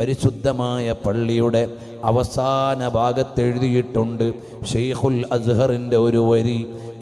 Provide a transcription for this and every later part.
പരിശുദ്ധമായ പള്ളിയുടെ അവസാന ഭാഗത്ത് എഴുതിയിട്ടുണ്ട് ഷെയ്ഖുൽ അസ്ഹറിൻ്റെ ഒരു വരി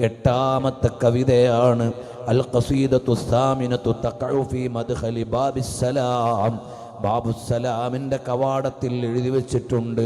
എട്ടാമത്തെ കവിതയാണ് അൽ ഖസീദത്തു സാമിനത്തു തഖഉ ഫീ മദ്ഖലി ബാബിസ്സലാം ബാബുസലാമിൻ്റെ കവാടത്തിൽ എഴുതി വെച്ചിട്ടുണ്ട്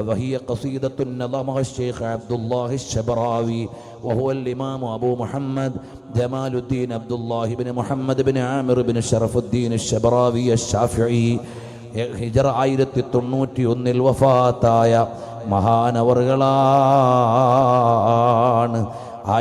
وهي قصيدة نظمها الشيخ عبد الله الشبراوي وهو الإمام أبو محمد جمال الدين عبد الله بن محمد بن عامر بن شرف الدين الشبراوي الشافعي ഹിജറ ആയിരത്തി തൊണ്ണൂറ്റി ഒന്നിൽ വഫാത്തായ മഹാനവറുകളാണ്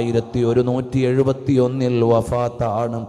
ആയിരത്തി ഒരുന്നൂറ്റി എഴുപത്തി ഒന്നിൽ വഫാത്താണ്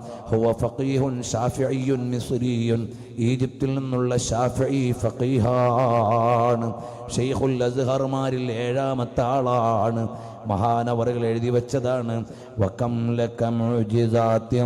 ഫഖീഹുൻ ഷാഫിയ്യുൻ മിസ്രിയുൻ. ഈജിപ്തിൽ നിന്നുള്ള ഷാഫി ഫഖീഹാണ്. ഷെയ്ഖുൽ അസ്ഹർമാരിൽ ഏഴാമത്തെ ആളാണ് മഹാനവറുകൾ എഴുതി വെച്ചതാണ്. വകം ലകം മുജിസാത്തി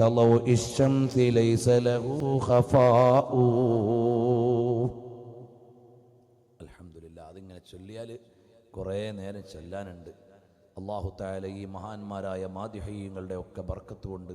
കലൗ ഇശ്ശംസി ലൈസ ലഹു ഖഫാഉ. അൽഹംദുലില്ലാ അതിങ്ങനെ ചൊല്ലിയാൽ കുറേ നേരം ചെല്ലാനുണ്ട്. അള്ളാഹു താല ഈ മഹാന്മാരായ മാതിഹയ്യങ്ങളുടെ ഒക്കെ ബർക്കത്ത് കൊണ്ട്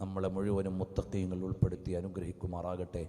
നമ്മളെ മുഴുവനും മുത്തക്കീങ്ങൾ ഉൾപ്പെടുത്തി അനുഗ്രഹിക്കുമാറാകട്ടെ.